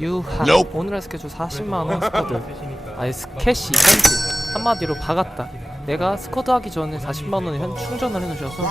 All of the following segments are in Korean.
유하 오늘의 스케줄 40만원 스쿼드. 아니 스캐시 현지 한마디로 박았다. 내가 스쿼드 하기 전에 40만원 현 충전을 해놓으셔서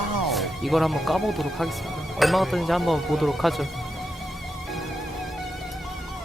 이걸 한번 까보도록 하겠습니다. 얼마가 뜨는지 한번 보도록 하죠.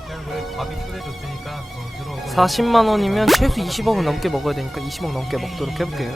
그냥 그래 밥이 초대줬으니까 어, 들어오고 40만원이면 최소 20억은 넘게 먹어야 되니까 20억 넘게 먹도록 해볼게요.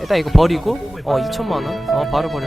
일단 이거 버리고 어 2천만원? 어 바로 버려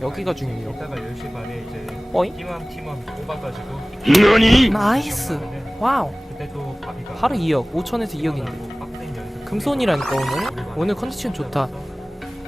여기가 중요해요. 이따가 10시 반에 이제 어잉? 팀원 팀원 뽑아가지고 나이스. 와우. 그때 또 밥이가. 하루 2억 5천에서 2억인데. 빡센 연습 금손이라니까 오늘? 오늘 컨디션 좋다.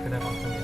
그날 방송에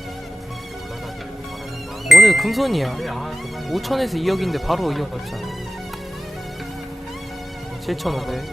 오늘 금손이야. 그래 아 그만 5천에서 2억인데 바로 2억 받잖아? 7,500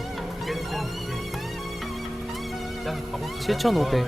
7,500.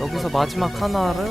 여기서 마지막 하나를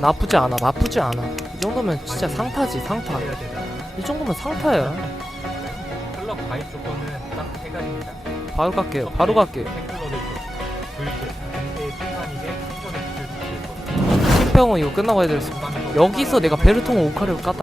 나쁘지 않아 나쁘지 않아 이 정도면 진짜 상타지 상타 이 정도면 상타야 클럽 가입 조건은 딱 세 가지입니다. 바로 갈게요 바로 갈게요 불교, 공세 빛을 것. 팀평은 이거 끝나고 해야 될수 여기서 내가 베르통 오카를 깠다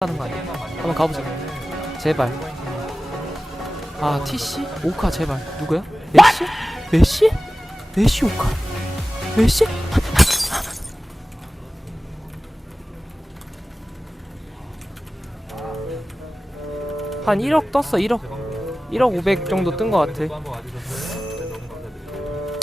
하는 거 아니야 한번 가보자 제발 아 TC? 오카 제발 누구야? 메시? 메시? 메시 오카 메시? 한 1억 떴어 1억. 1억 500 정도 뜬거 같아.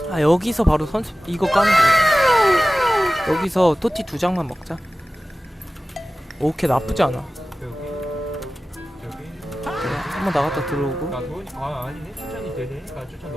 아 여기서 바로 선수 이거 까는 거. 여기서 토티 두 장만 먹자. 오케이 나쁘지 않아. 한번 나갔다 들어오고.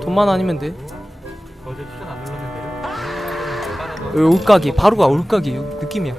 돈만 아니면 돼. 여기 올가기 바로 가 여기 느낌이야.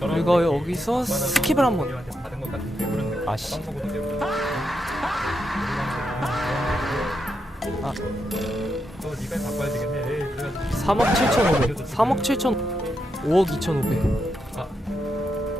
그리고 여기서 스킵을 한번 것 그런 느낌. 아씨. 빵 먹어도 되고. 아. 너 네가 바꿔야 되겠네. 에이, 그래가지고 3억 7,500 3억 7천 5억 2,500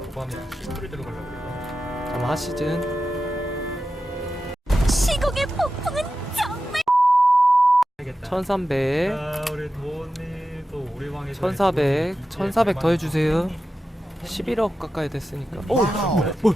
오밤에 시골을 들어가려고 그래요. 아마 하 시즌 시국의 폭풍은 정말 알겠다. 1300 아, 우리 돈이 또 우리 왕의 1400 1400 더 해 주세요 11억 가까이 됐으니까 오! 뭐?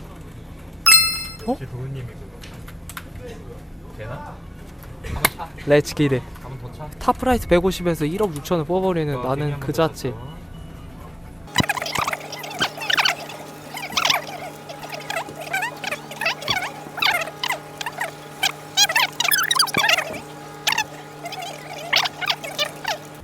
역시 도훈님이 그거 되나? 렛츠 기대 가면 더 차? 탑 프라이스 150에서 1억 6천을 뽑아버리는 나는 그 자체.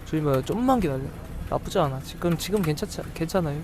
주임아 좀만 기다려. 나쁘지 않아. 지금 지금 괜찮지 괜찮아요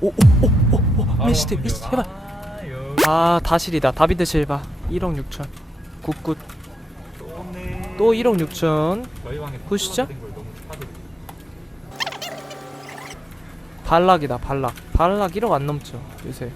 오오오오오. 메시대 메시 제발. 아, 아 다실이다. 다비드 실바. 1억 6천. 굿굿. 또 1억 6천. 저희 왕의 보시죠. 발락이다 발락. 발락 1억 안 넘죠 요새.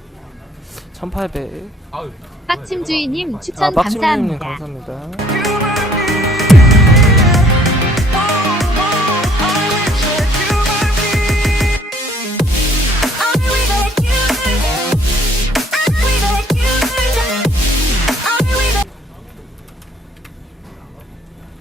1800 아유. 빡침주의님 아 추천 박진민님 감사합니다. 감사합니다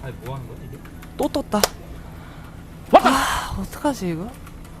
아니 뭐 하는 거지 이게? 또 떴다. 아 어떡하지 이거?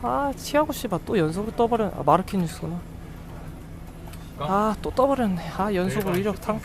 아 치아고 씨바 또 연속으로 떠버렸 아 마르키뉴스구나. 아. 또 떠버렸네. 아 연속으로 1억 탕.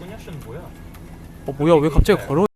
코냐슈는 뭐야? 어 뭐야? 왜 갑자기 걸어?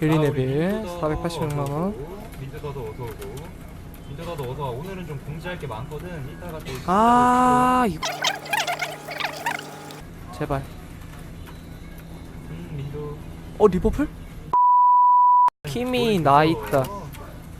게리네빌 486만 원. 민트더도 어서 오고. 민트더도 어서 와. 오늘은 좀 공지할 게 많거든. 이따가 또 아 이거 제발. 음어 리버풀? 힘이 나 있다.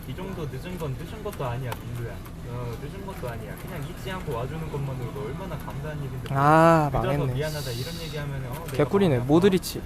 이 정도 늦은 건 늦은 것도 아니야 민두야. 어 늦은 것도 아니야. 그냥 잊지 않고 와주는 것만으로도 얼마나 감사한 일인데. 아 늦어서 망했네 미안하다 이런 얘기하면 어, 내가 개꿀이네. 모드리치.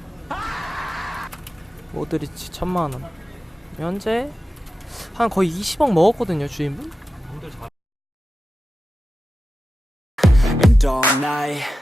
모드리치 천만 원. 현재 한 거의 20억 먹었거든요 주인분? 아파. 민도 잘 And all night